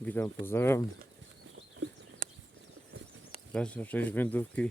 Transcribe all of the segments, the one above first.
Witam, pozdrawiam. Dalsza część wędrówki.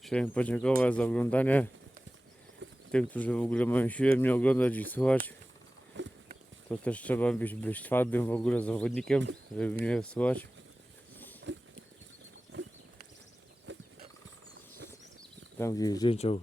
Chciałem podziękować za oglądanie. Tym, którzy w ogóle mają siłę mnie oglądać i słuchać. To też trzeba być, być twardym w ogóle zawodnikiem, żeby mnie słuchać. Tam gdzieś zdjęcią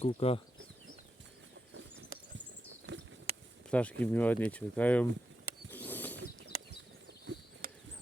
kuka. Ptaszki mi ładnie ćwierkają.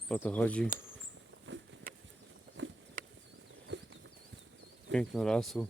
O to chodzi. Piękno lasu.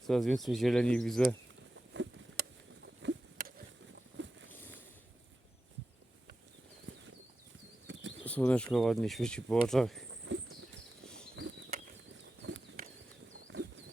Coraz więcej zieleni widzę. Słoneczko ładnie świeci po oczach.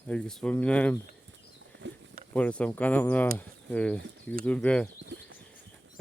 Jak wspominałem, polecam kanał na y, YouTubie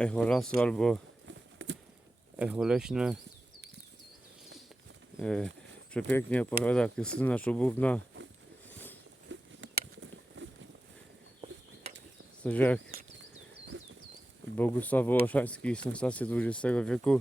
Echo Lasu albo Echo Leśne. Y, przepięknie opowiada Krystyna Czubówna. Coś jak Bogusław Wołoszański, sensacje XX wieku.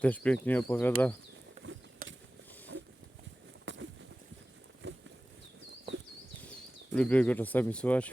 Też pięknie opowiada. Lubię go czasami słuchać.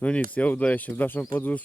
No nic, ja udaję się w dalszą podróż.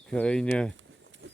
W krainie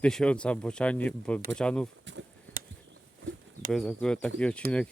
tysiąca bociani, bo, bocianów. Bez akurat taki odcinek.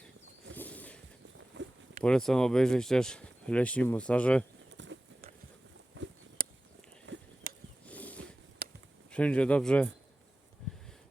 Polecam obejrzeć też Leśni Mocarze. Wszędzie dobrze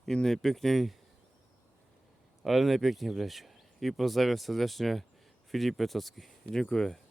i najpiękniej, ale najpiękniej w lesie. I pozdrawiam serdecznie Filip Petocki. Dziękuję.